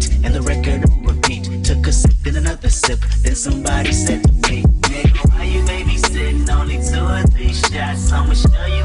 beat and the record on repeat. Took a sip, then another sip, then somebody said to me, Nigga, why you babysitting? Only two or three shots. I'ma show you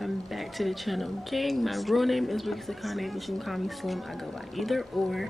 welcome back to the channel, gang. My real name is Bilguissa Conde, but you can call me Slim. I go by either or.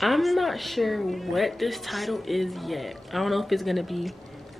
I'm not sure what this title is yet. I don't know if it's gonna be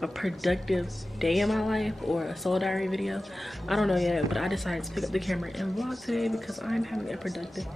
a productive day in my life or a soul diary video. I don't know yet, but I decided to pick up the camera and vlog today because I'm having a productive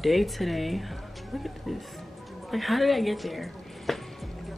day today. Look at this. Like, how did I get there?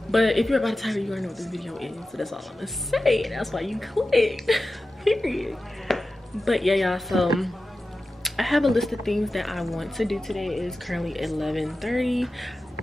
But if you're about to title, you already know what this video is. So that's all I'm gonna say. That's why you clicked. Period. But yeah, y'all. So I have a list of things that I want to do today. It is currently 11:30.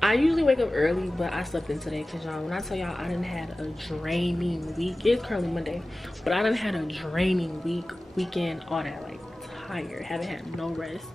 I usually wake up early, but I slept in today because y'all, when I tell y'all I didn't had a draining week. It's currently Monday, but I didn't had a draining week, weekend, all that. Like tired, haven't had no rest.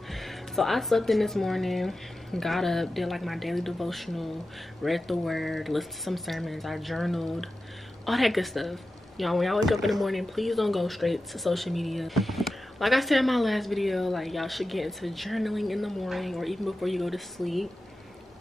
So I slept in this morning, got up, did like my daily devotional, read the word, listened to some sermons, I journaled, all that good stuff. Y'all, when y'all wake up in the morning, please don't go straight to social media. Like I said in my last video, like y'all should get into journaling in the morning or even before you go to sleep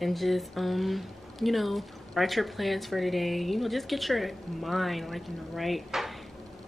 and just um, you know, write your plans for today. You know, just get your mind like in the right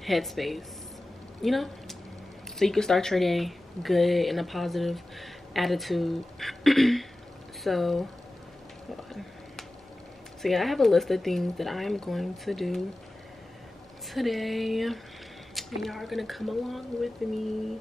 headspace, you know? So you can start your day good in a positive attitude. so. So yeah, I have a list of things that I'm going to do today. And y'all are gonna come along with me.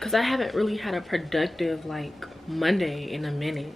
Cause I haven't really had a productive like Monday in a minute.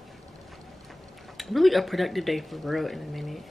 Really a productive day for real in a minute.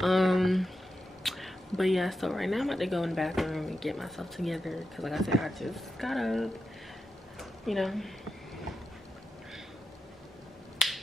Um but yeah, so right now I'm about to go in the bathroom and get myself together. Cause like I said, I just got up. You know.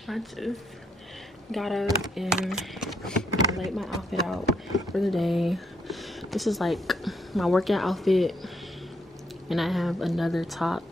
I just got up and I laid my outfit out for the day. This is like my workout outfit. And I have another top.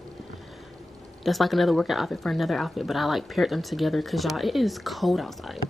That's like another workout outfit for another outfit. But I like paired them together because y'all, it is cold outside.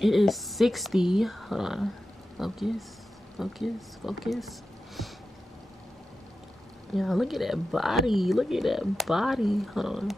It is 60. Hold on. Focus. Focus. Focus. Yeah, look at that body. Look at that body. Hold on.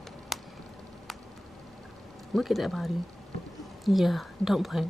Look at that body. Yeah, don't play.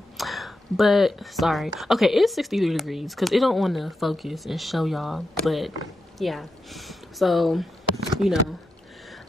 But sorry. Okay, it's 63 degrees because it don't want to focus and show y'all. But yeah. So, you know,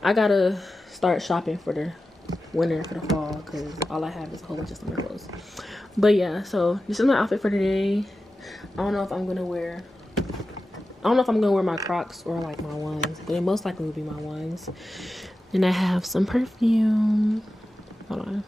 I gotta start shopping for the winter for the fall because all I have is whole bunch of summer clothes. But yeah, so this is my outfit for today. I don't know if I'm gonna wear I don't know if I'm gonna wear my Crocs or like my ones, but it most likely will be my ones. And I have some perfume. Hold on.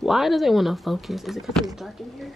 Why does it want to focus? Is it because it's dark in here?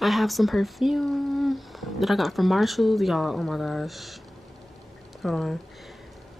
I have some perfume that I got from Marshalls. Y'all, oh my gosh. Hold on.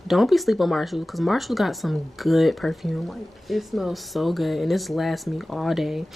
Don't be sleep on Marshalls because Marshall got some good perfume. Like, it smells so good and this lasts me all day.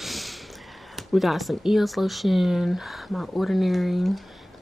We got some EOS lotion, my ordinary.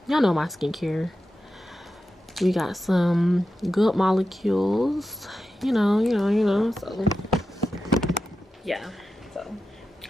Y'all know my skincare. We got some good molecules. You know, you know, you know. So, yeah. So.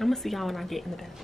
I'm gonna see y'all when i get in the bathroom.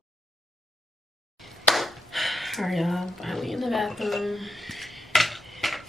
All right y'all finally in the bathroom.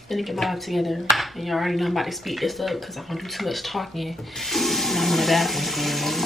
Gonna get my life together. And y'all already know i'm about to speed this up because i don't do too much talking. And i'm in the bathroom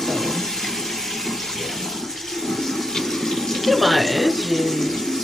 so. Yeah. Get my edges.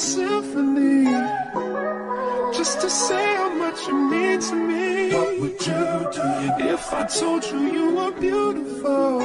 Symphony, just to say how much you mean to me, what would you do? If I told you you were beautiful,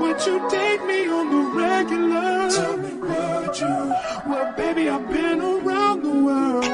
would you date me on the regular? Tell me, would you? Well, baby, I've been around the world,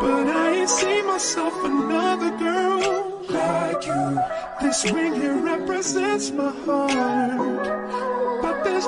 but I ain't seen myself another girl like you. This ring here represents my heart.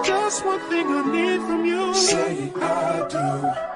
Just one thing I need from you. Say I do.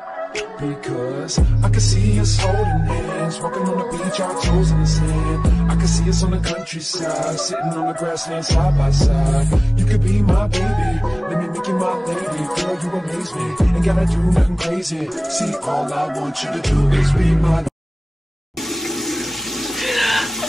Because I can see us holding hands, walking on the beach, our toes in the sand. I can see us on the countryside, sitting on the grassland side by side. You could be my baby, let me make you my lady. Girl, you amaze me, ain't gotta do nothing crazy. See, all I want you to do is be my.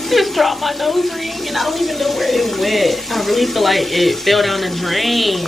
Just dropped my nose ring and I don't even know where it went. I really feel like it fell down the drain.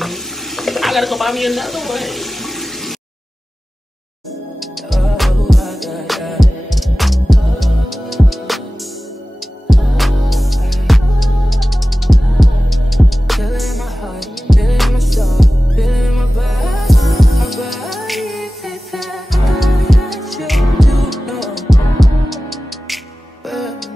I gotta go buy me another one.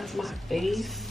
Moisturize my face.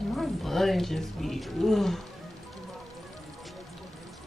My bun just be ugh.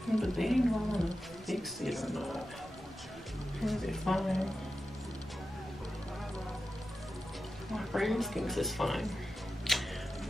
But they ain't know to fix it or not. Is it fine? My friends thinks it's fine.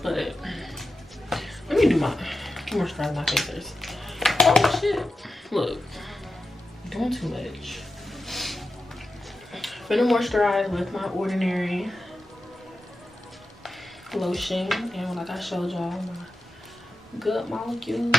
But let me do my more moisturize my face. Oh shit. Look. Doing too much. Finna moisturize with my ordinary lotion. And like I showed y'all, my good molecules.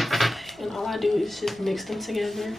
And all I do is just mix them together.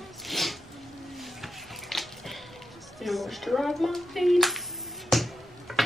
And moisturize my face.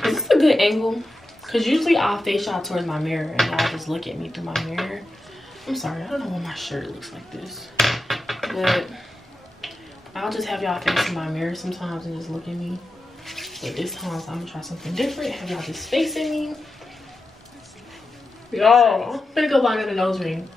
This Is a good angle? Because usually I'll face y'all towards my mirror and y'all just look at me through my mirror. I'm sorry, I don't know why my shirt looks like this. But I'll just have y'all facing my mirror sometimes and just look at me. But this time I'm gonna try something different. Have y'all just facing me. Y'all, I'm gonna go buy another nose ring.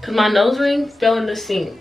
Cause my nose ring fell in the sink.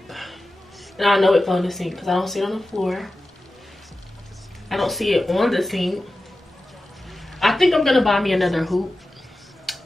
And I know it fell in the sink because I don't see it on the floor. I don't see it on the sink. I think I'm gonna buy me another hoop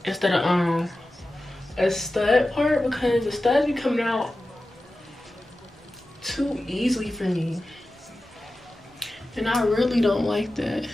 instead of um a stud part because the studs be coming out too easily for me. And I really don't like that.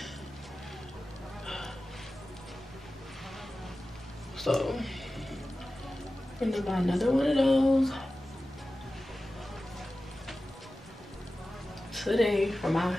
So I'm gonna buy another one of those today for my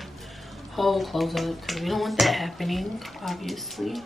whole close up because we don't want that happening obviously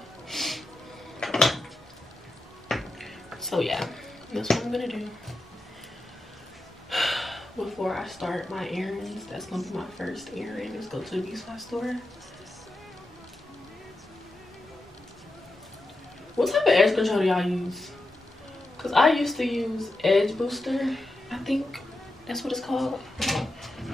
so yeah that's what i'm gonna do before i start my errands that's gonna be my first errand is go to the b store What type of edge control do y'all use? Cause I used to use Edge Booster. I think that's what it's called.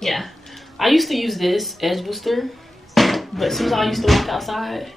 Yeah, I used to use this Edge Booster, but as soon as I used to walk outside,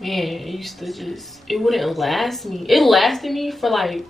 man, it used to just it wouldn't last me. It lasted me for like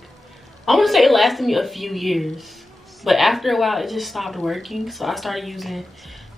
I want to say it lasted me a few years, but after a while it just stopped working. So I started using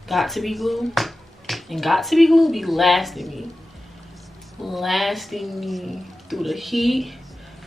Got To Be glue, and Got To Be glue be lasting me, lasting me through the heat,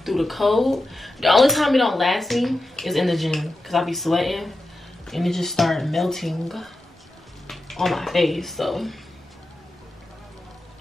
through the cold. The only time it don't last me is in the gym because I be sweating and it just started melting on my face. So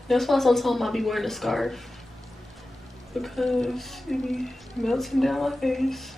that's why sometimes I'll be wearing a scarf because it be melting down my face.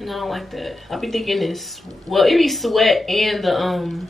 And I don't like that. I'll be thinking this, well, it be sweat and the, um,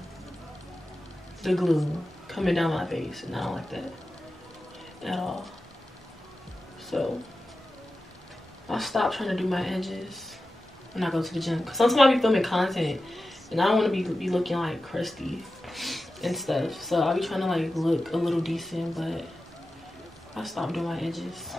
the glue coming down my face and I don't like that at all. So I stopped trying to do my edges when I go to the gym. Cause sometimes I be filming content and I don't want to be be looking like crusty and stuff. So I'll be trying to like look a little decent, but I stopped doing my edges.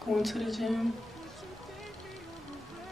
Going to the gym.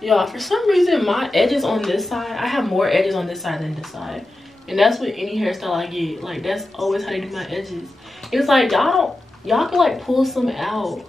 Y'all, for some reason, my edges on this side, I have more edges on this side than this side. And that's with any hairstyle I get. Like, that's always how they do my edges. It's like, y'all y'all can like pull some out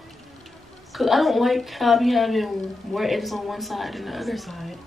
because i don't like how i be having more edges on one side than the other side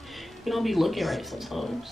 you don't be looking right sometimes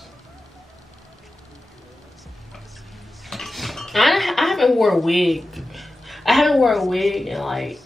I, I haven't wore a wig i haven't worn a wig in like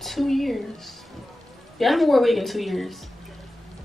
two years. Yeah i haven't worn a wig in two years.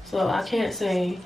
So i can't say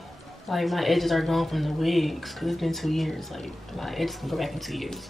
like my edges are gone from the wigs because it's been two years. Like my edges can go back in two years.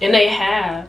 And they have.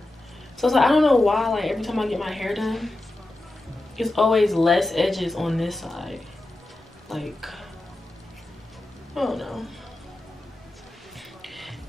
So it's like i don't know why like every time i get my hair done it's always less edges on this side. Like i don't know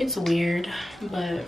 it's weird but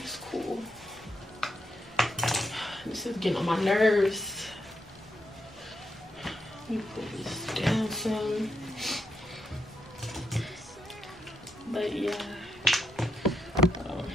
it's cool. This is getting on my nerves. Let me pull this down some. But yeah. Um,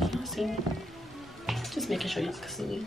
y'all see me? Just making sure you can see me.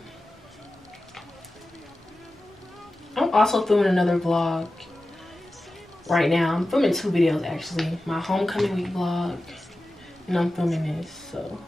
I'm also filming another vlog right now i'm filming two videos actually my homecoming week vlog and i'm filming this so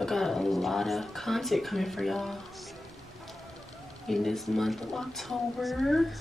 i got a lot of content coming for y'all in this month of october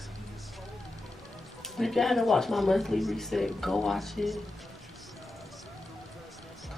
if y'all haven't watched my monthly reset, go watch it.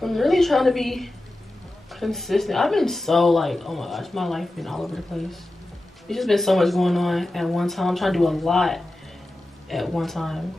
I'm really trying to be consistent. I've been so like, oh my gosh, my life been all over the place. It's just been so much going on at one time. I'm trying to do a lot at one time.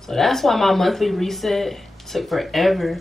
So that's why my monthly reset took forever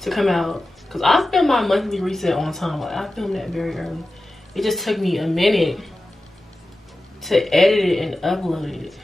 to come out. Cause I filmed my monthly reset on time. Like I filmed that very early. It just took me a minute to edit it and upload it.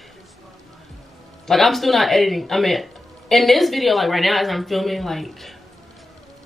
Like I'm still not editing. I mean, in this video, like right now as I'm filming, like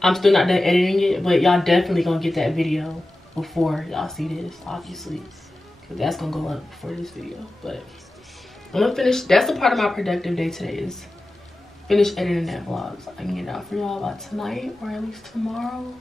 I'm still not done editing it, but y'all definitely gonna get that video before y'all see this, obviously. Cause that's gonna go up before this video. But I'm gonna finish, that's the part of my productive day today is finish editing that vlog so I can get it out for y'all by tonight or at least tomorrow.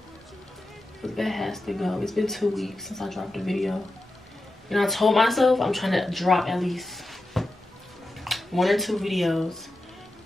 But that has to go. It's been two weeks since I dropped a video. And I told myself I'm trying to drop at least one or two videos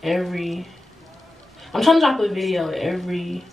every i'm trying to drop a video every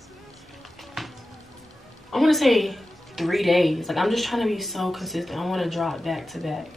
i want to say three days like i'm just trying to be so consistent i want to drop back to back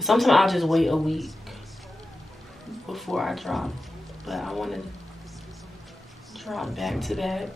sometimes i'll just wait a week before i drop but i want to drop back to back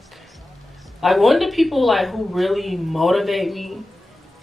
like one of the people like who really motivate me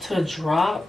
to drop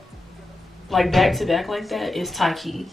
like back to back like that is Taki.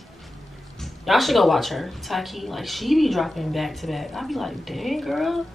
Y'all should go watch her. Taki, like she be dropping back to back. I'd be like, dang girl,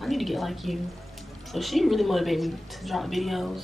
I need to get like you. So she really motivated me to drop videos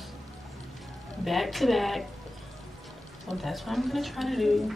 back to back. So that's what I'm gonna try to do.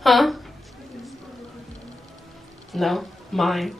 Huh? No, mine.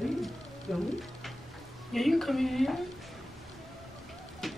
Yeah, you can come in.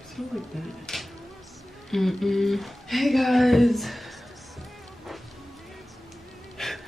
Something like that. Mm-mm. Hey guys.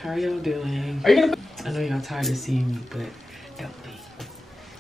How are y'all doing? Are you gonna? I know y'all tired of seeing me, but don't be.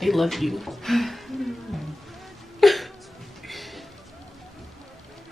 They love you.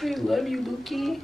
they love you, Bookie.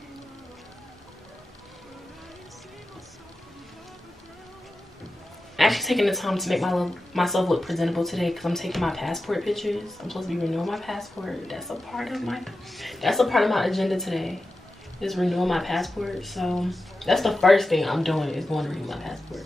Actually taking the time to make my myself look presentable today because I'm taking my passport pictures. I'm supposed to be renewing my passport. That's a part of my that's a part of my agenda today. Is renewing my passport. So that's the first thing I'm doing is going to renew my passport.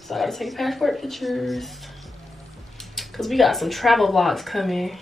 So I gotta take passport pictures. Cause we got some travel vlogs coming.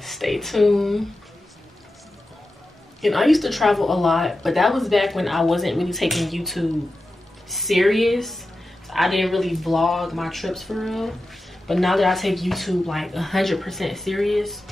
Stay tuned. And I used to travel a lot, but that was back when I wasn't really taking YouTube serious. I didn't really vlog my trips for real. But now that I take YouTube like 100% serious,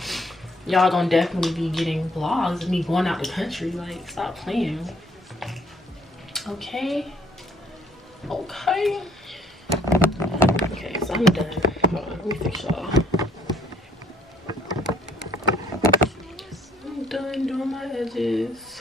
y'all gonna definitely be getting vlogs of me going out the country. Like, stop playing. Okay. Okay. Okay, so I'm done. Hold on, let me fix y'all. I'm done doing my edges.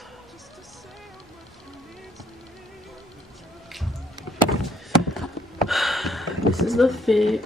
This is the fit.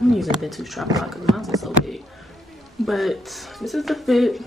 I'm using vintage tripod because mine was so big. But this is the fit.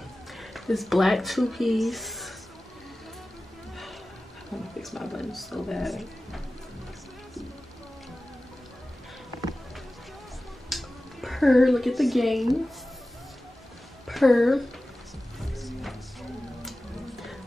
This black two-piece. I want to fix my buttons so bad. Per, look at the games. Per.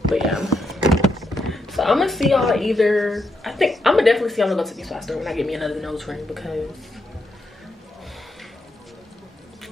But yeah. So I'm gonna see y'all either. I think I'm gonna definitely see. I'm gonna go to the spot store when I get me another nose ring because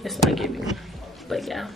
it's not giving. But yeah.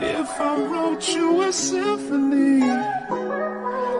If I wrote you a symphony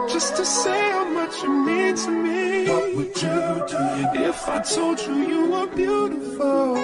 just to say how much you mean to me, what would you do? If I told you you were beautiful,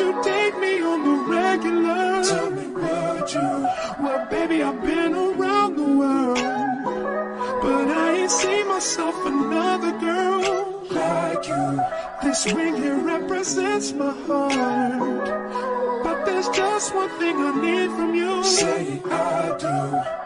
you date me on the regular? Tell me, would you? Well, baby, I've been around the world, but I ain't seen myself another girl like you. This ring here represents my heart. But there's just one thing I need from you. Say I do.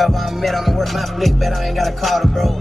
Wherever I'm at, I'ma work my flick, but I ain't gotta call the bro.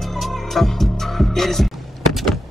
Huh. Yeah, this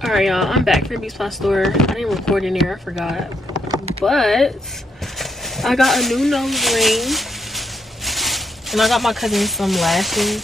All right, y'all. I'm back from the Beach Spot store. I didn't record in there. I forgot. But I got a new nose ring. And I got my cousin some lashes.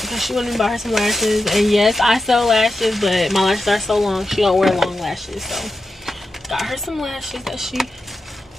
Because she wanted me to buy her some lashes. And yes, I sell lashes, but my lashes are so long. She don't wear long lashes. So got her some lashes that she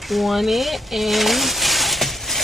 wanted. And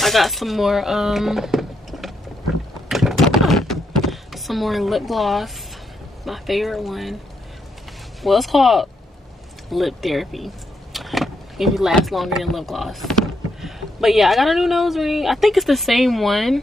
I got some more um some more lip gloss. My favorite one. Well, it's called lip therapy. Maybe last longer than lip gloss. But yeah, I got a new nose ring. I think it's the same one.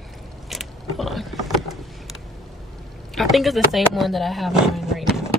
Hold on. I think it's the same one that I have on right now.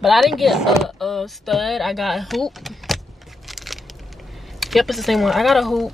But I didn't get a, a stud. I got a hoop. Yep, it's the same one. I got a hoop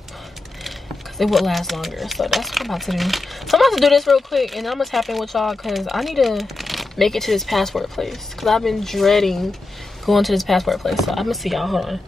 it would last longer. So that's what I'm about to do. So I'm about to do this real quick and I'm gonna tap in with y'all because I need to make it to this passport place because I've been dreading going to this passport place. So I'm gonna see y'all. Hold on.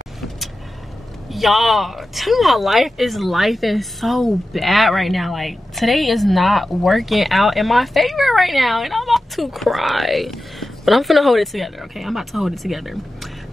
Y'all, tell me my life is life is so bad right now. Like today is not working out in my favor right now, and I'm about to cry. But I'm gonna hold it together, okay? I'm about to hold it together.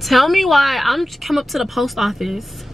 Tell me why I'm come up to the post office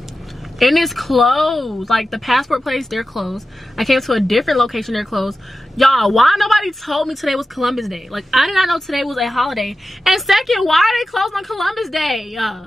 and it's closed. Like the passport place, they're closed. I came to a different location, they're closed. Y'all, why nobody told me today was Columbus Day? Like I did not know today was a holiday. And second, why are they closed on Columbus Day? Uh,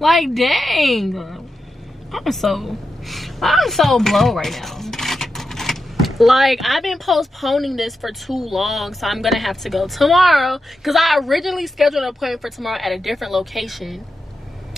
like dang. I'm so I'm so blow right now. like i've been postponing this for too long so i'm gonna have to go tomorrow because i originally scheduled an appointment for tomorrow at a different location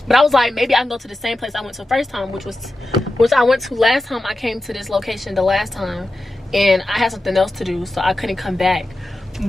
but i was like maybe i can go to the same place i went to first time which was which i went to last time i came to this location the last time and i had something else to do so i couldn't come back.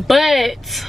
But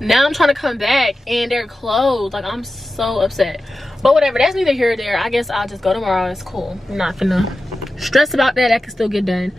now i'm trying to come back and they're closed. Like i'm so upset. But whatever that's neither here or there. I guess i'll just go tomorrow. It's cool. I'm not gonna stress about that. That can still get done.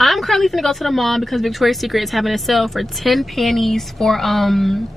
I'm currently gonna go to the mall because Victoria's Secret is having a sale for 10 panties for um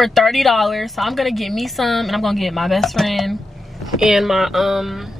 for $30. So I'm gonna get me some and I'm gonna get my best friend and my um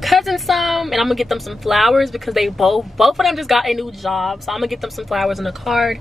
cousin some and I'm gonna get them some flowers because they both both of them just got a new job. So I'm gonna get them some flowers and a card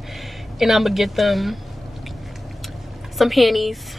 and I'm gonna get them some panties.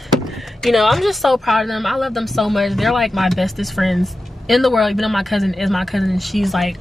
You know, I'm just so proud of them. I love them so much. They're like my bestest friends in the world even though my cousin is my cousin and she's like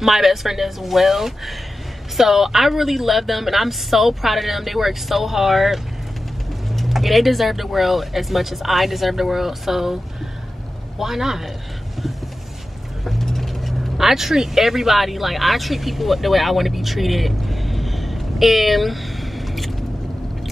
my best friend as well so i really love them and i'm so proud of them they work so hard they deserve the world as much as i deserve the world so why not? I treat everybody like i treat people the way i want to be treated. And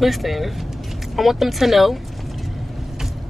listen i want them to know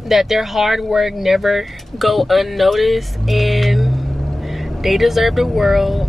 that their hard work never go unnoticed and they deserve the world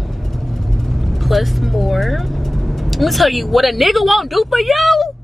plus more. Let me tell you what a nigga won't do for you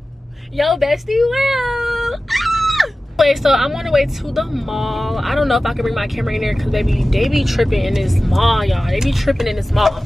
yo bestie will ah! So I'm on the way to the mall. I don't know if I can bring my camera in there because baby, they be tripping in this mall, y'all. They be tripping in this mall.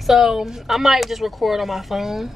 So I might just record on my phone.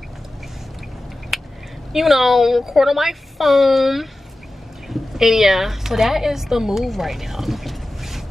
You know, record on my phone and yeah so that is the move right now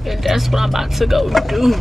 and that's what i'm about to go do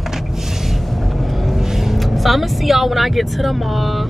so i'm gonna see y'all when i get to the mall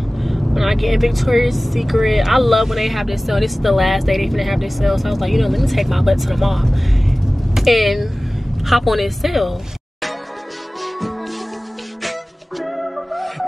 when i get victoria's secret i love when they have this sale this is the last day they're gonna have this sale so i was like you know let me take my butt to the mall and hop on this sale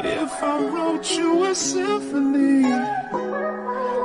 If I wrote you a symphony,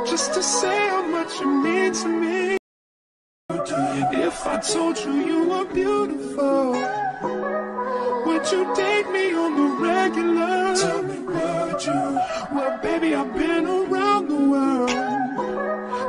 just to say how much you mean to me. If I told you you were beautiful, would you date me on the regular? You? Well, baby, I've been around the world,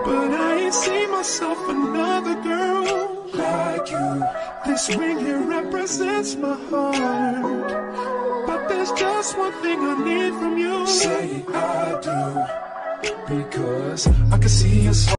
but I ain't seen myself another girl like you. This ring here represents my heart, but there's just one thing I need from you. Say I do, because I can see us.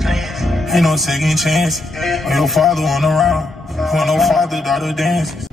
Ain't no second chance. When your father on around. For no father daughter dances.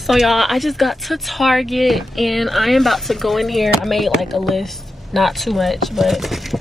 So y'all i just got to target and i am about to go in here. I made like a list. Not too much but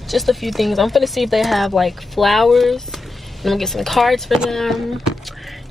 just a few things. I'm gonna see if they have like flowers. I'm gonna get some cards for them.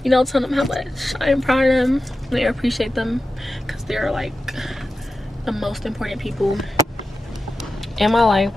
You know tell them how much i am proud of them. I appreciate them because they're like the most important people in my life.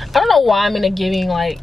I don't know why i'm in a giving like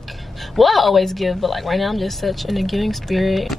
well i always give but like right now i'm just such in a giving spirit.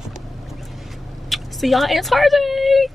See y'all in target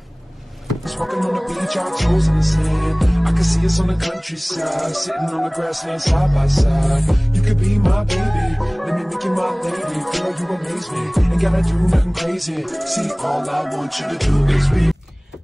Walking on the beach, our toes in the sand. I can see us on the countryside, sitting on the grassland side by side. You could be my baby, let me make you my lady. Girl, you amaze me, ain't gotta do nothing crazy. See, all I want you to do is be.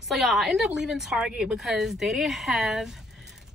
So y'all, I ended up leaving Target because they didn't have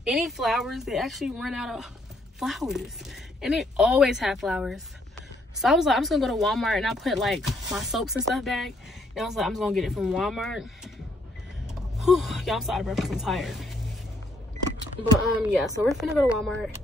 any flowers. They actually ran out of flowers. And they always have flowers. So I was like, I'm just gonna go to Walmart and I put like my soaps and stuff back. And I was like, I'm just gonna get it from Walmart. Y'all, I'm so out of breath 'cause I'm tired. But um, yeah, so we're finna go to Walmart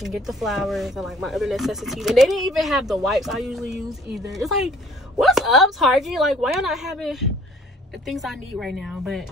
and get the flowers and like my other necessities. And they didn't even have the wipes I usually use either. It's like, what's up, Target? Like, why y'all not having the things I need right now? But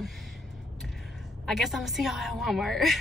I guess I'm gonna see y'all at Walmart.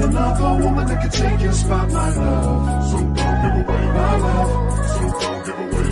Another woman that take your spot. My love, so don't give away. My love, so don't.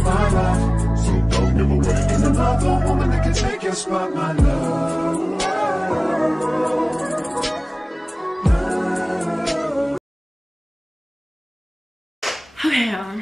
My so don't give away. Woman that can take your spot. My love. Okay, y'all.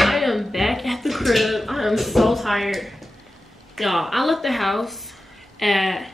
I am back at the crib. I am so tired. Y'all, I left the house at, I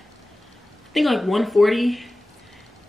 think like 140.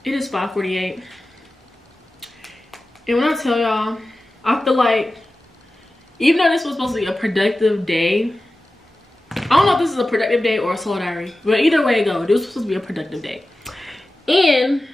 It is 548. And when I tell y'all, I feel like even though this was supposed to be a productive day, I don't know if this is a productive day or a slow diary, but either way it go, this was supposed to be a productive day. And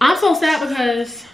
I'm so sad because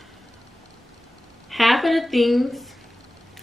half of the things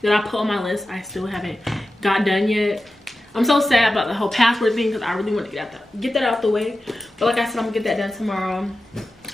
that I put on my list, I still haven't got done yet. I'm so sad about the whole password thing because I really want to get, that, get that out the way. But like I said, I'm to get that done tomorrow.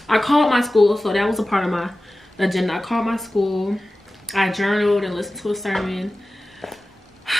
I called my school, so that was a part of my agenda. I called my school. I journaled and listened to a sermon.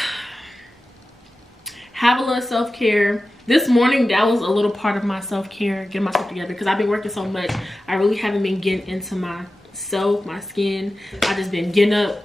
Have a little self-care. This morning, that was a little part of my self-care, getting myself together. Because I've been working so much, I really haven't been getting into myself, my skin. i just been getting up,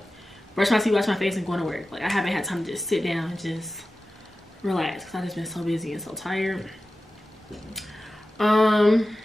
brush my teeth, wash my face, and going to work. Like, I haven't had time to just sit down and just relax. Because I've just been so busy and so tired. Um...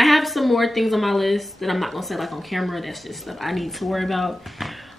I have some more things on my list that I'm not gonna say like on camera. That's just stuff I need to worry about.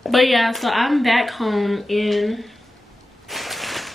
But yeah, so I'm back home and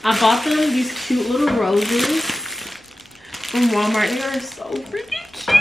I bought them these cute little roses from Walmart. They are so freaking cute.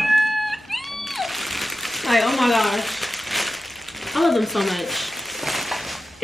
Like, oh my gosh. I love them so much.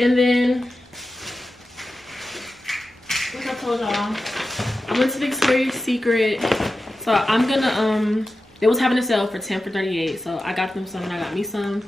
And then, like I told y'all, I went to Victoria's Secret. So I'm gonna, um, they was having a sale for 10 for 38 so i got them some and i got me some.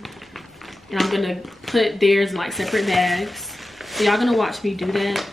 And i'm gonna put theirs in like separate bags. So y'all gonna watch me do that.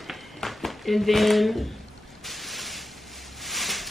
And then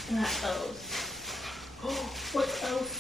what else? Oh, what else?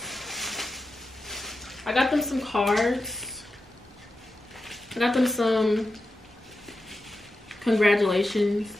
I got them some cards. I got them some congratulations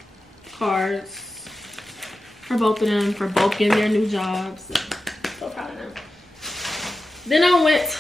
cards for both of them for both getting their new jobs so proud of them. Then I went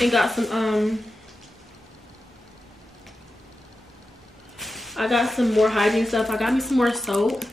and got some, um, I got some more hygiene stuff. I got me some more soap.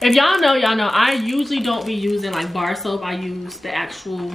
If y'all know, y'all know, I usually don't be using like bar soap. I use the actual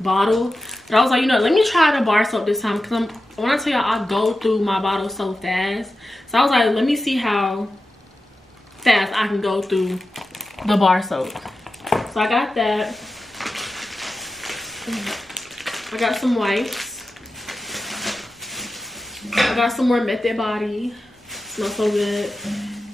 bottle. But I was like, you know, let me try the bar soap this time. Because I'm, when I tell y'all, I go through my bottle so fast. So I was like, let me see how fast I can go through the bar soap. So I got that. I got some wipes. I got some more Method Body. Smells so good.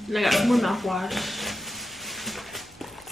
And I got some more mouthwash.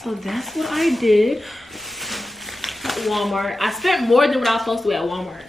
So that's what I did at Walmart. I spent more than what I was supposed to at Walmart.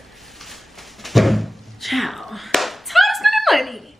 Ciao. Tired of spending money.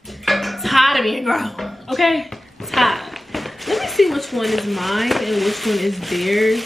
Tired of being grown. Okay? Tired. Let me see which one is mine and which one is theirs.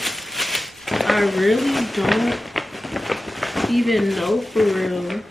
I really don't even know for real.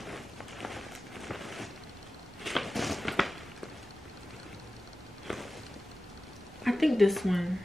I think this one.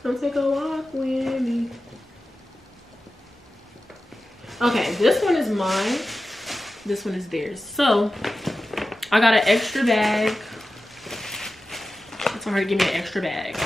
Come take a walk with me. Okay, this one is mine. This one is theirs. So, I got an extra bag for her to give me an extra bag.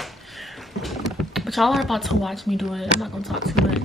But y'all are about to watch me do it. I'm not gonna talk too much.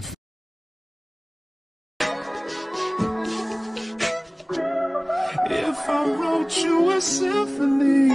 If I wrote you a symphony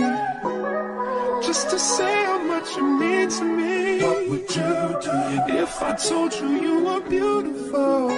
just to say how much you mean to me, what would you do? If I told you you were beautiful,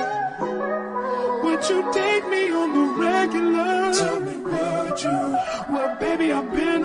would you date me on the regular? Tell me, would you? Well, baby, I've been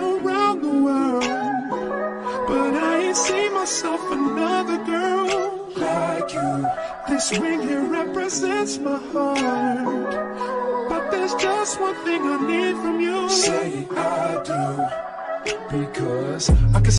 myself another girl like you. This ring here represents my heart. But there's just one thing I need from you. Say I do. Because I can.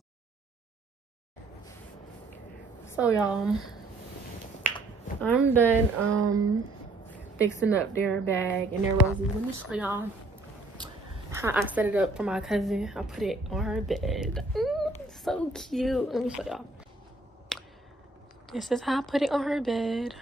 So y'all, I'm done um fixing up their bag and their roses. Let me show y'all I set it up for my cousin. I put it on her bed. Mm, so cute. Let me show y'all. This is how I put it on her bed.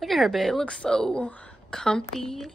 Look at her bed. It looks so comfy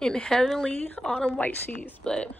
and heavenly. All them white sheets. But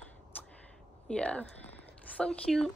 yeah, so cute.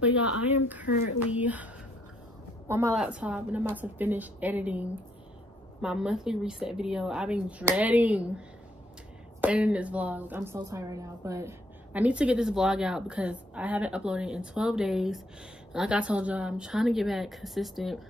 But y'all, I am currently on my laptop and I'm about to finish editing my monthly reset video. I've been dreading editing this vlog. I'm so tired right now, but I need to get this vlog out because I haven't uploaded in 12 days. Like I told y'all, I'm trying to get back consistent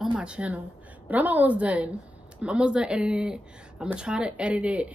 on my channel. But I'm almost done. I'm almost done editing it. I'm gonna try to edit it.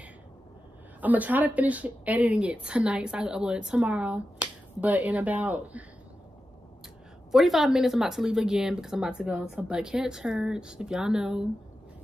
I'm gonna try to finish editing it tonight so I can upload it tomorrow. But in about 45 minutes, I'm about to leave again because I'm about to go to Buckhead Church. If y'all know,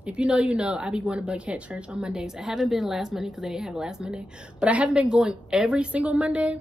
if you know, you know, I be going to Buckhead Church on Mondays. I haven't been last Monday because they didn't have last Monday. But I haven't been going every single Monday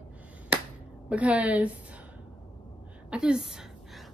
because I just,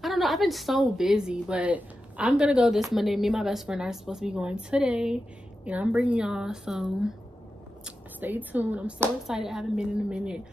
I don't know. I've been so busy, but I'm to go this Monday. Me and my best friend are supposed to be going today. And I'm bringing y'all, so stay tuned. I'm so excited. I haven't been in a minute.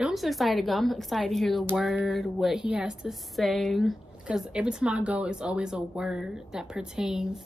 I'm just excited to go. I'm excited to hear the word, what he has to say. Because every time I go, it's always a word that pertains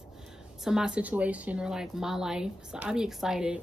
to my situation or like my life. So I'll be excited.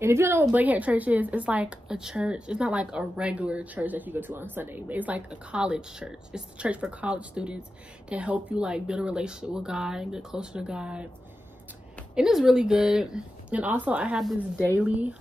And if you don't know what Buckhead Church is, it's like a church. It's not like a regular church that you go to on Sunday, but it's like a college church. It's a church for college students to help you like build a relationship with God and get closer to God. And it's really good. And also I have this daily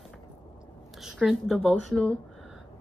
strength devotional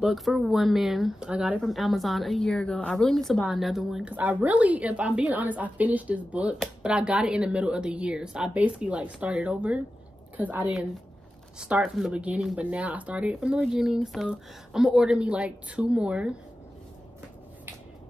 book for women. I got it from Amazon a year ago. I really need to buy another one because I really, if I'm being honest, I finished this book, but I got it in the middle of the year. So I basically like started over because I didn't start from the beginning, but now I started from the beginning. So I'm gonna order me like two more.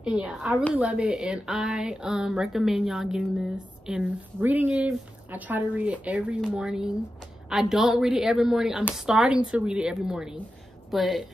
And yeah, I really love it and I um recommend y'all getting this and reading it. I try to read it every morning. I don't read it every morning. I'm starting to read it every morning, but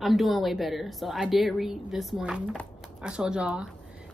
I'm doing way better. So I did read this morning. I told y'all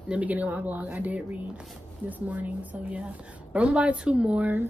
in the beginning of my vlog, I did read this morning. So yeah, but I'm gonna buy two more.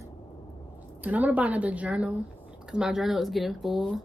And I'm gonna buy another journal because my journal is getting full.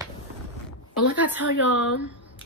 But like I tell y'all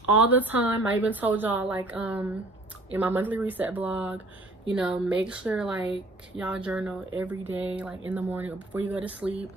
all the time, I even told y'all like um in my monthly reset vlog, you know, make sure like y'all journal every day, like in the morning or before you go to sleep.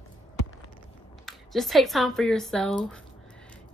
Just take time for yourself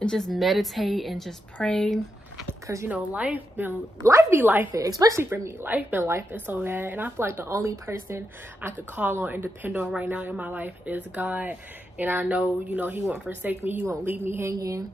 and just meditate and just pray. Because you know life been life be life especially for me. Life been life is so bad and i feel like the only person i could call on and depend on right now in my life is god. And i know you know he won't forsake me. He won't leave me hanging.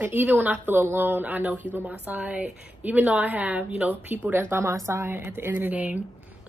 And even when i feel alone i know he's on my side. Even though i have you know people that's by my side at the end of the day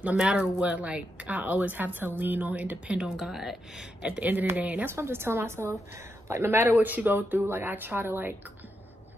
no matter what like i always have to lean on and depend on god at the end of the day. And that's what i'm just telling myself. Like no matter what you go through like i try to like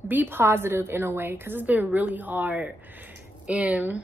be positive in a way because it's been really hard. And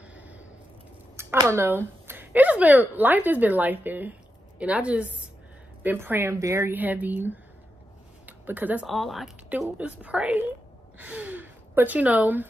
i don't know. It's just been life has been life and i just been praying very heavy because that's all i can do is pray. But you know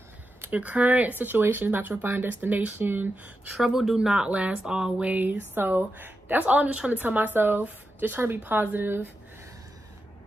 your current situation is not your final destination. Trouble do not last always. So that's all i'm just trying to tell myself. Just trying to be positive.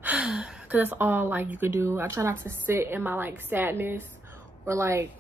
Because that's all like you could do. I try not to sit in my like sadness or like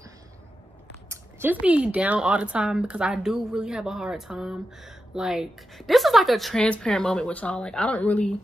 just be down all the time because i do really have a hard time. Like this is like a transparent moment with y'all. Like i don't really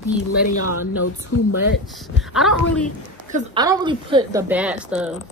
be letting y'all know too much. I don't really because i don't really put the bad stuff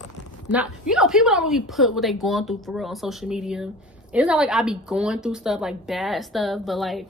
not you know people don't really put what they going through for real on social media it's not like i be going through stuff like bad stuff but like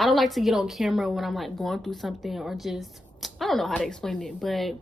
I don't like to get on camera when I'm like going through something or just I don't know how to explain it, but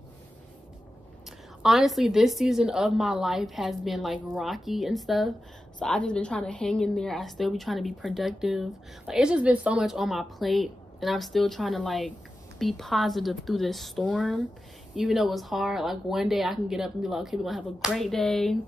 honestly, this season of my life has been like rocky and stuff. So I just been trying to hang in there. I still be trying to be productive. Like it's just been so much on my plate and I'm still trying to like be positive through this storm. Even though it was hard, like one day I can get up and be like, okay, we're gonna have a great day.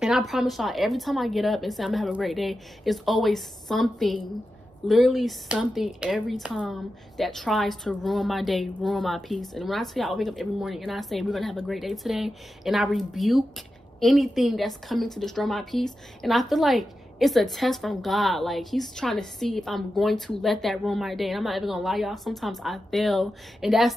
And I promise y'all, every time I get up and say I'm gonna have a great day, it's always something literally something every time that tries to ruin my day, ruin my peace. And when I say I wake up every morning and I say we're gonna have a great day today, and I rebuke anything that's coming to destroy my peace, and I feel like it's a test from God. Like he's trying to see if I'm going to let that ruin my day. And I'm not even gonna lie, y'all. Sometimes I fail, and that's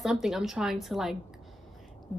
something I'm trying to like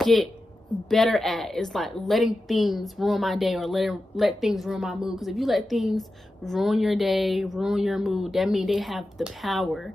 get better at is like letting things ruin my day or letting let things ruin my mood because if you let things ruin your day ruin your mood that means they have the power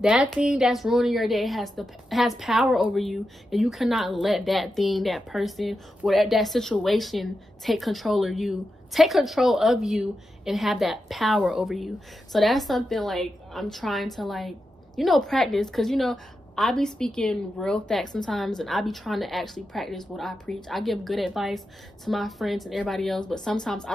that thing that's ruining your day has the has power over you and you cannot let that thing that person or that, that situation take control of you take control of you and have that power over you. So that's something like I'm trying to like, you know, practice because you know, I be speaking real facts sometimes and I be trying to actually practice what I preach. I give good advice to my friends and everybody else, but sometimes I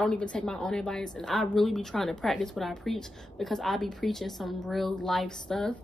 don't even take my own advice and I really be trying to practice what I preach because I be preaching some real life stuff.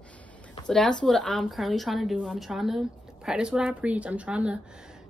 So that's what I'm currently trying to do. I'm trying to practice what I preach. I'm trying to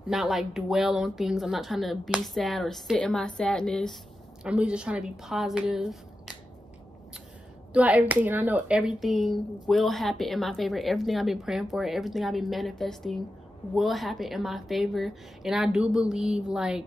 not like dwell on things. I'm not trying to be sad or sit in my sadness. I'm really just trying to be positive throughout everything. And I know everything will happen in my favor. Everything I've been praying for, everything I've been manifesting will happen in my favor. And I do believe like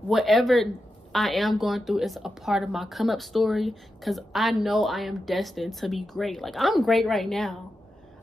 whatever I am going through is a part of my come up story because I know I am destined to be great. Like I'm great right now.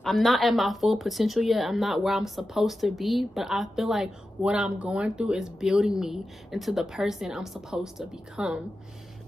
I'm not at my full potential yet. I'm not where I'm supposed to be, but I feel like what I'm going through is building me into the person I'm supposed to become.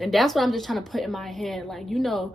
And that's what I'm just trying to put in my head. Like, you know,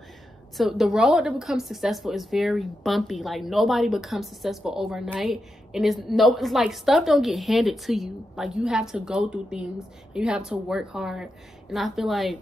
so the road to become successful is very bumpy. Like nobody becomes successful overnight. And it's no it's like stuff don't get handed to you. Like you have to go through things and you have to work hard. And I feel like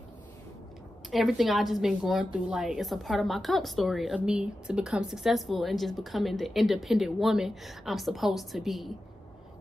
everything I just been going through, like it's a part of my comp story of me to become successful and just becoming the independent woman I'm supposed to be.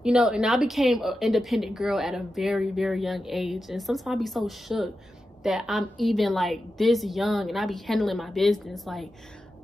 You know, and I became an independent girl at a very, very young age. And sometimes I be so shook that I'm even like this young and I be handling my business. Like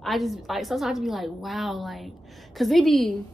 I just like sometimes I be like, wow, like cause they be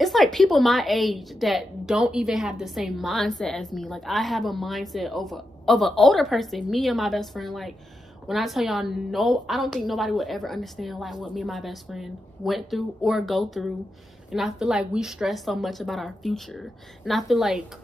it's like people my age that don't even have the same mindset as me. Like I have a mindset over of an older person, me and my best friend, like when I tell y'all no, I don't think nobody would ever understand like what me and my best friend went through or go through. And I feel like we stress so much about our future. And I feel like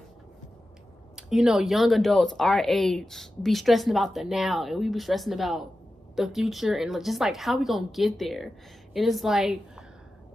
you know, young adults our age be stressing about the now and we be stressing about the future and just like how we gonna get there. And it's like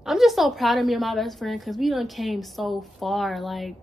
I'm just so proud of me and my best friend because we done came so far, like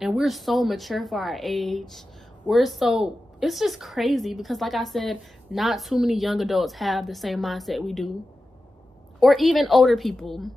and we're so mature for our age we're so it's just crazy because like i said not too many young adults have the same mindset we do. Or even older people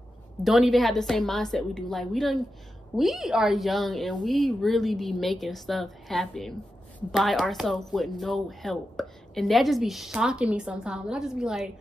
don't even have the same mindset we do. Like we don't we are young and we really be making stuff happen by ourselves with no help. And that just be shocking me sometimes. And i just be like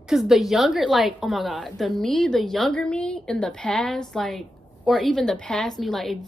because the younger like oh my god the me the younger me in the past like or even the past me like if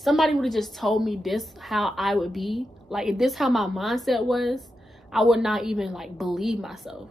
somebody would have just told me this how I would be, like if this how my mindset was, I would not even like believe myself.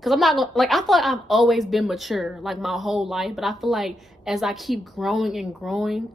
Cause I'm not gonna like I feel like I've always been mature like my whole life, but I feel like as I keep growing and growing,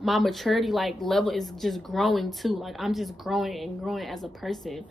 my maturity like level is just growing too. Like I'm just growing and growing as a person.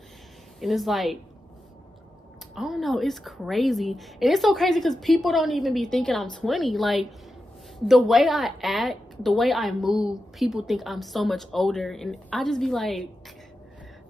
And it's like I don't know, it's crazy. And it's so crazy because people don't even be thinking I'm 20. Like the way I act, the way I move, people think I'm so much older. And I just be like,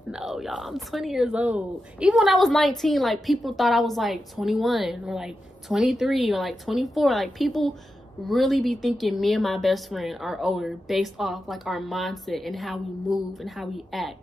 no, y'all, I'm 20 years old. Even when I was 19, like people thought I was like 21 or like 23 or like 24. Like people really be thinking me and my best friend are older based off like our mindset and how we move and how we act.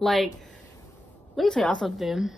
Like, let me tell y'all something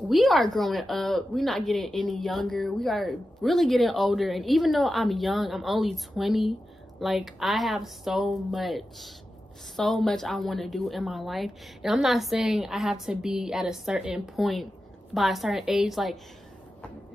we are growing up. We're not getting any younger. We are really getting older. And even though i'm young i'm only 20 like i have so much so much i want to do in my life. And i'm not saying i have to be at a certain point by a certain age. Like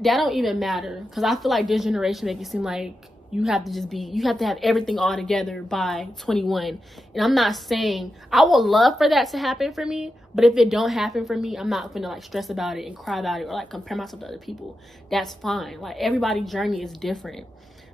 that don't even matter. Because i feel like this generation make it seem like you have to just be you have to have everything all together by 21 and i'm not saying i would love for that to happen for me but if it don't happen for me i'm not gonna like stress about it and cry about it or like compare myself to other people that's fine like everybody's journey is different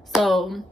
so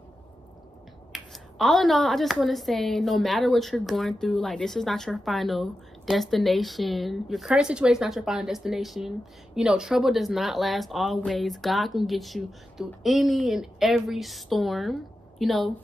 all in all i just want to say no matter what you're going through like this is not your final destination. Your current situation not your final destination. You know, trouble does not last always. God can get you through any and every storm. You know,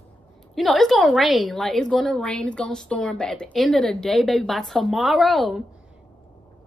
you know, it's gonna rain. Like it's gonna rain, it's gonna storm. But at the end of the day, baby, by tomorrow,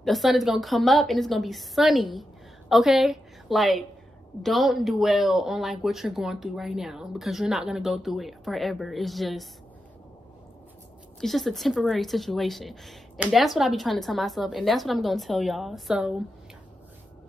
the sun is gonna come up and it's gonna be sunny. Okay? Like don't dwell on like what you're going through right now because you're not gonna go through it forever. It's just it's just a temporary situation and that's what i be trying to tell myself and that's what i'm gonna tell y'all so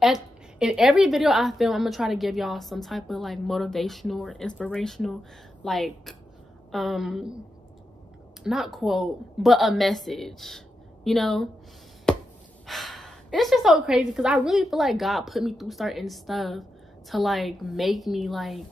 at in every video i film i'm gonna try to give y'all some type of like motivational or inspirational like um not quote, but a message. You know, it's just so crazy because I really feel like God put me through certain stuff to like make me like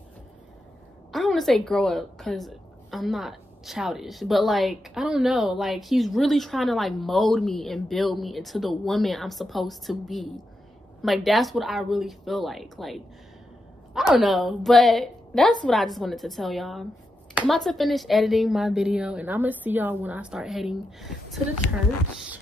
I don't want to say grow up because I'm not childish, but like I don't know, like he's really trying to like mold me and build me into the woman I'm supposed to be. Like that's what I really feel like. Like I don't know, but that's what I just wanted to tell y'all. I'm about to finish editing my video and I'm gonna see y'all when I start heading to the church.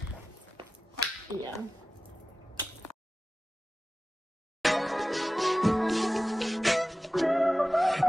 Yeah.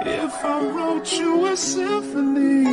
If I wrote you a symphony,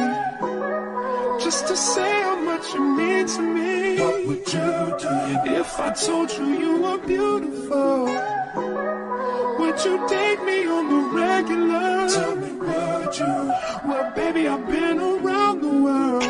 just to say how much you mean to me, what would you do? If I told you you were beautiful, would you date me on the regular? Tell me, would you? Well, baby, I've been around the world,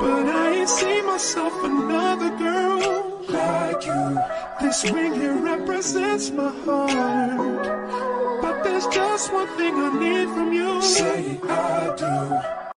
but I ain't seen myself another girl like you. This ring here represents my heart. But there's just one thing I need from you. Say I do.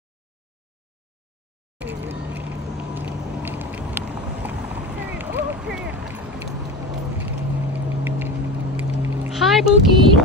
Hi, Bookie.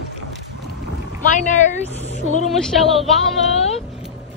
My nurse, little Michelle Obama.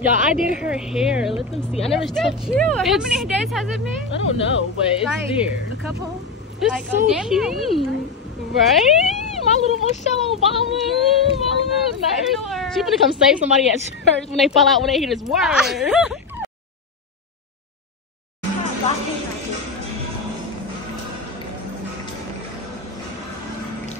Y'all, I did her hair. Let them see. I never touched cute. How many days has it been? I don't know, but it's like there. a couple. It's like so week, cute. Right? My little Michelle Obama. My little nurse. She gonna come save somebody at church when they fall out when they hear this word.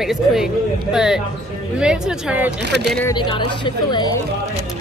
make this quick, but we made it to the church, and for dinner they got us Chick Fil A,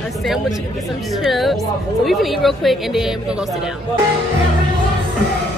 a sandwich, and some chips. So we can eat real quick, and then we're gonna go sit down.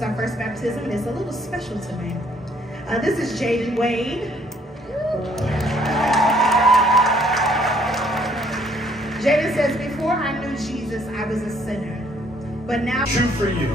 Is our first baptism, it's a little special tonight. Uh, this is Jaden Wade. Jaden says, Before I knew Jesus, I was a sinner. But now. true for you.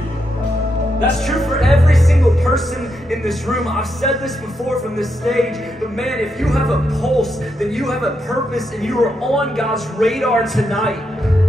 That's true for every single person in this room. I've said this before from this stage, but man, if you have a pulse, then you have a purpose and you are on God's radar tonight.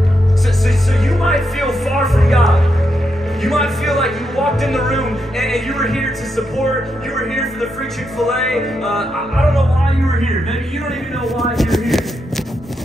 To support, you were here for the free Chick fil A. Uh, I, I don't know why you were here. Maybe you don't even know why you're here.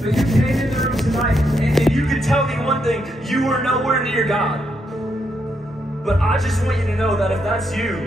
But you came in the room tonight and, and you can tell me one thing you were nowhere near God. But I just want you to know that if that's you,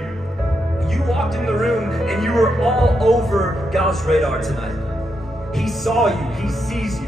you walked in the room and you were all over God's radar tonight. He saw you, He sees you,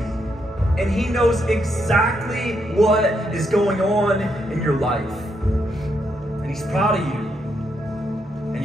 and He knows exactly what is going on in your life. And He's proud of you.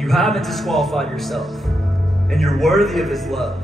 You haven't disqualified yourself. And you're worthy of His love.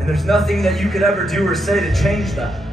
And there's nothing that you could ever do or say to change that.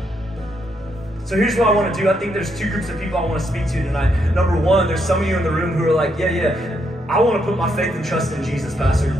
So here's what I want to do. I think there's two groups of people I want to speak to tonight. Number one, there's some of you in the room who are like, yeah, yeah, I want to put my faith and trust in Jesus, Pastor.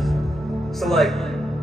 So like,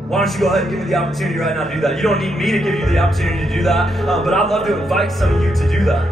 why don't you go ahead and give me the opportunity right now to do that? You don't need me to give you the opportunity to do that, uh, but I'd love to invite some of you to do that.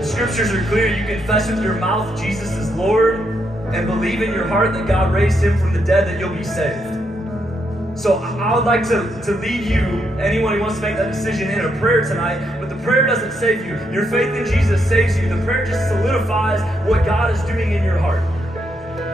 The scriptures are clear. You confess with your mouth Jesus is Lord and believe in your heart that God raised him from the dead that you'll be saved. So I would like to, to lead you, anyone who wants to make that decision, in a prayer tonight. But the prayer doesn't save you. Your faith in Jesus saves you. The prayer just solidifies what God is doing in your heart.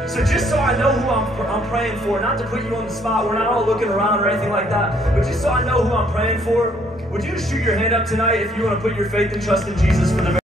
So just so I know who I'm, I'm praying for, not to put you on the spot, we're not all looking around or anything like that, but just so I know who I'm praying for, would you shoot your hand up tonight if you want to put your faith and trust in Jesus for the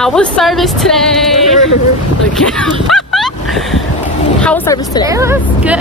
How was service today? Okay. How was service today? It was good.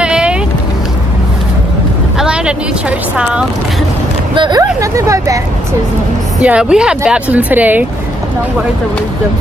I learned a new church song. but it was nothing but baptisms. Yeah, we had baptism today. No words of wisdom.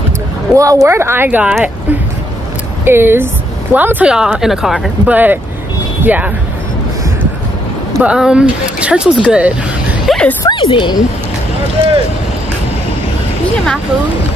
Well, a word I got is well, I'm gonna tell y'all in the car, but yeah. But um, church was good. It is freezing. You get my food.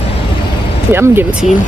Yeah, I'm gonna give it to you.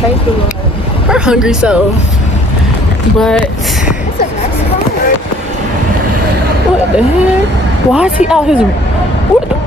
Thank you, Lord. We're hungry, so. But It's a nice car. What the heck? Why is he out his? What the?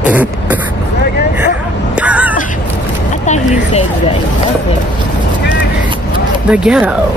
I thought he said that. the ghetto.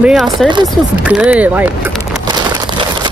Man, y'all service was good. Like,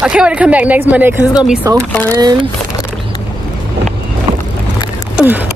I can't wait to come back next Monday because it's gonna be so fun. I'm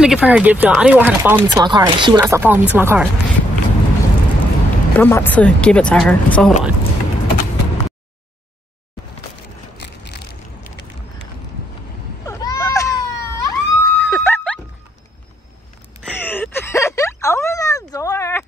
gonna give her a gift, y'all. I didn't want her to follow me to my car. She would not stop following me to my car. But I'm about to give it to her. So hold on. Open the door.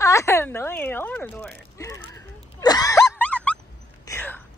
I know you. Open the door.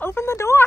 Open the door.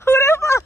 Who the fuck?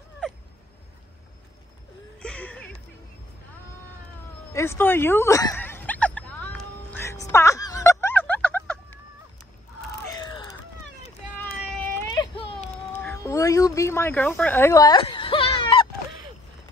It's for you. Stop. Will you be my girlfriend? What?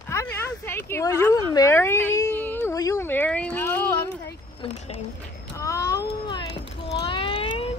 I mean, I'll take it. Will you I'm- I'm marry me? Will you marry me? No, I'm taking. Okay. Oh my god.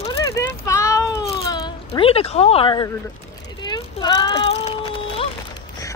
Look at this phone. Read the card. This phone.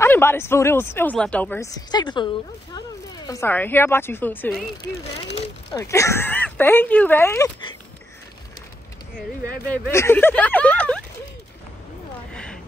I didn't buy this food. It was it was leftovers. Take the food. Don't tell them that. I'm sorry. Here, I bought you food too. Thank you, baby. Okay. Thank you, babe. Baby, baby.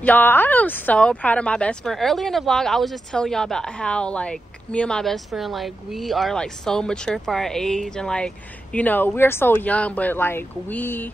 Y'all, I am so proud of my best friend. Earlier in the vlog, I was just telling y'all about how like me and my best friend, like we are like so mature for our age, and like you know we're so young, but like we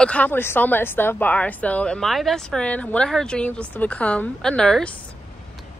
accomplished so much stuff by ourselves. And my best friend, one of her dreams was to become a nurse,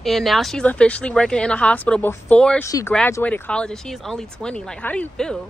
and now she's officially working in a hospital. Before she graduated college, and she's only 20. Like, how do you feel?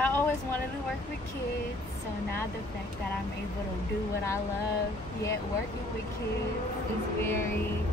I always wanted to work with kids, so now the fact that I'm able to do what I love, yet working with kids, is very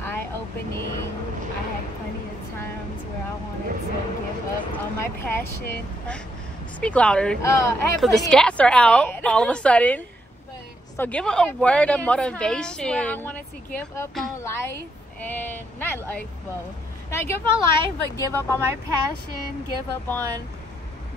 eye-opening. I had plenty of times where I wanted to give up on my passion. Speak louder, Uh, because the scats are out all of a sudden. But So give her a word of motivation. Where I wanted to give up on life and not life, well, not give up on life, but give up on my passion, give up on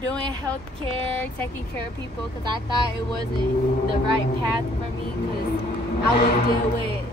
doing healthcare, taking care of people, because I thought it wasn't the right path for me, because I would deal with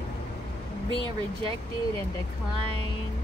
being rejected and declined,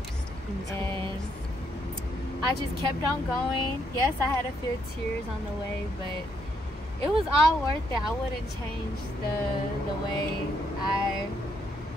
and I just kept on going. Yes, I had a few tears on the way, but it was all worth it. I wouldn't change the the way I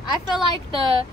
I feel like the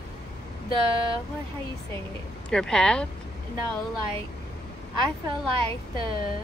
the what how you say it? Your path. No, like I feel like the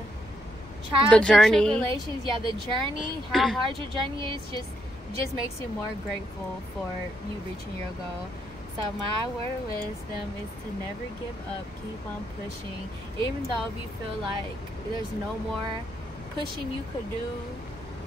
trials and journey. tribulations, yeah, the journey, how hard your journey is, just just makes you more grateful for you reaching your goal. So my word of wisdom is to never give up, keep on pushing, even though if you feel like there's no more pushing you could do.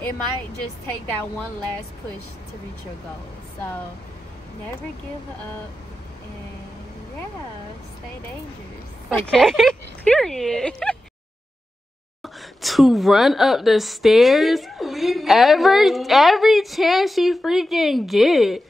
It might just take that one last push to reach your goal. So never give up, and yeah, stay dangerous. Okay. Period. to run up the stairs every every chance she freaking get.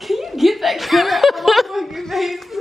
Can you get that camera out of my fucking face?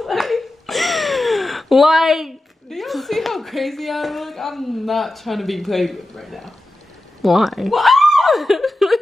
Like, Like do you see how crazy I look? I'm not trying to be played with right now. why? What is this?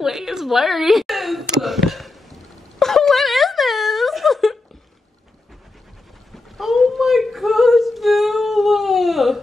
Wait, it's blurry. what is this? oh my gosh, Bella!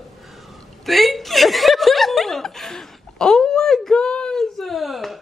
Thank you! oh my gosh!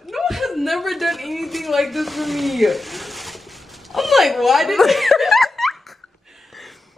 No one has never done anything like this for me. I'm like, why did you?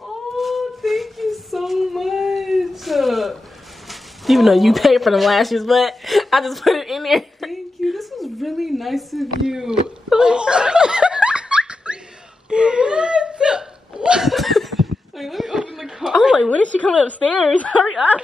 oh, thank you so much. Even though you paid for the lashes, but I just put it in there. Thank you. This was really nice of you. What? the- What? Wait, let me open the car. I was like, when is she coming upstairs? Hurry up.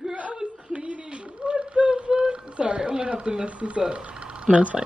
Girl, I was cleaning. What the fuck? Sorry, I'm gonna have to mess this up. No, it's fine.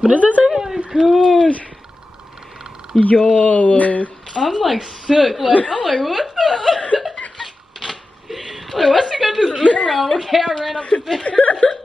What does it say? Oh my god. Yo. I'm like shook. Like, I'm like, what the? Like, why she got this camera? Okay, I ran up the stairs.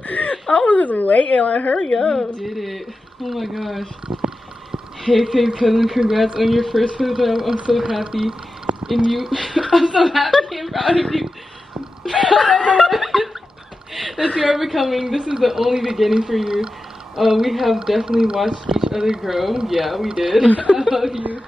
I was just waiting. Like, hurry up. You did it. Oh my gosh. Hey, Faith Cousin, congrats on your first full job. I'm so happy. And you, I'm so happy and proud of you. that you are becoming. This is the only beginning for you. Uh, we have definitely watched each other grow. Yeah, we did. I love you.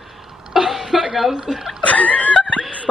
Oh my gosh.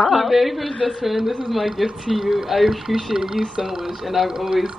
My very first best friend, this is my gift to you. I appreciate you so much, and I've always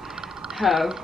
have.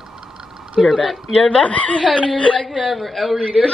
You're back. You're back. have your back forever, L Reader.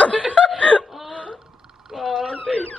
oh, oh, thank you.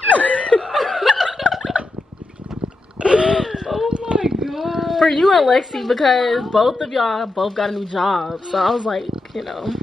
oh my god. For you and Lexi, because both of y'all both got a new job. So I was like, you know.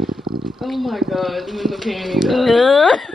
Oh my god. And then the panties.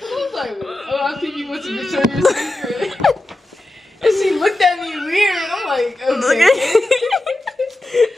I was like, oh, I think you went to the your secret. And she looked at me weird. And I'm like, okay.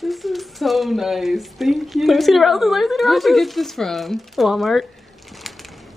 this is so nice. Thank you. Let me see the roses. Let me see the roses. Where'd you get this from? Walmart.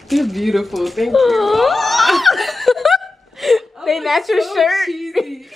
You're beautiful. Thank you. they match your so shirt. Cheesy.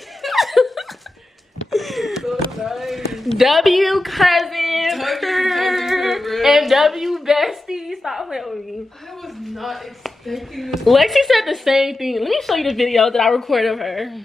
so nice. W cousin W cousin, and W bestie. Stop playing with me. I was not expecting this. Lexi said the same thing. Let me show you the video that I recorded of her.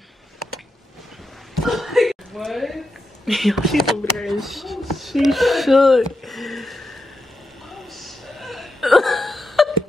What? Yo, she's and sh- oh, She shook.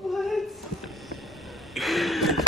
What?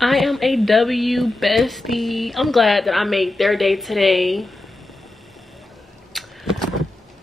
I am a W bestie. I'm glad that I made their day today.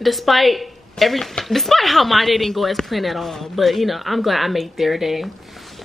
Despite every despite how my day didn't go as planned at all. But you know, I'm glad I made their day.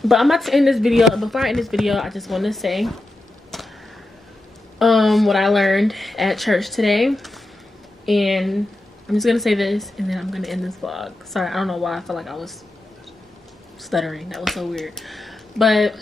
But I'm about to end this video. Before I end this video, I just want to say um what I learned at church today. And I'm just gonna say this and then I'm gonna end this vlog. Sorry, I don't know why I felt like I was stuttering. That was so weird. But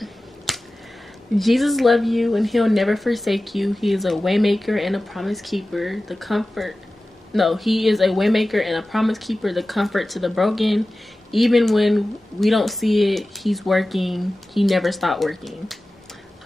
Jesus love you and he'll never forsake you. He is a waymaker and a promise keeper. The comfort. No, he is a waymaker and a promise keeper, the comfort to the broken. Even when we don't see it, he's working. He never stopped working.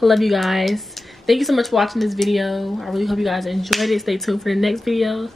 I love you guys. Thank you so much for watching this video. I really hope you guys enjoyed it. Stay tuned for the next video.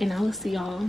And I will see y'all.